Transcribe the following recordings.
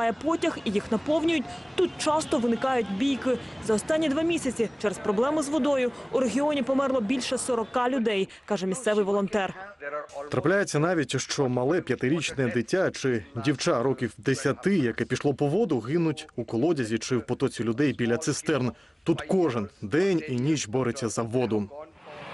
Має потяг і їх наповнюють. Тут часто виникають бійки. За останні два місяці через проблеми з водою у регіоні померло більше 40 людей, каже місцевий волонтер. Трапляється навіть, що мале п'ятирічне дитя чи дівча років 10, яке пішло по воду, гинуть у колодязі чи в потоці людей біля цистерн. Тут кожен день і ніч бореться за воду.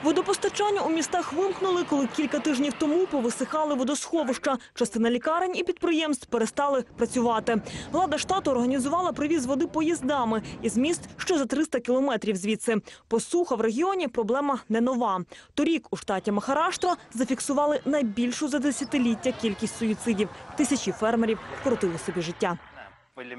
Водопостачання у містах вимкнули, коли кілька тижнів тому повисихали водосховища. Частина лікарень і підприємств перестали працювати. Влада штату організувала привіз води поїздами із міст, що за 300 кілометрів звідси. Посуха в регіоні проблема не нова. Торік у штаті Махараштра зафіксували найбільшу за десятиліття кількість суїцидів. Тисячі фермерів вкоротили собі життя.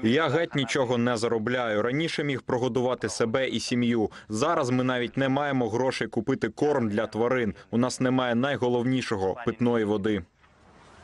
Я геть нічого не заробляю. Раніше міг прогодувати себе і сім'ю. Зараз ми навіть не маємо грошей купити корм для тварин. У нас немає найголовнішого питної води.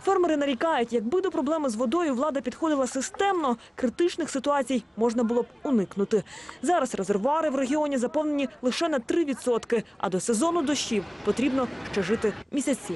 Фермери нарікають, якби до проблеми з водою влада підходила системно, критичних ситуацій можна було б уникнути. Зараз резервуари в регіоні заповнені лише на 3%, а до сезону дощів потрібно ще жити місяці.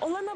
Олена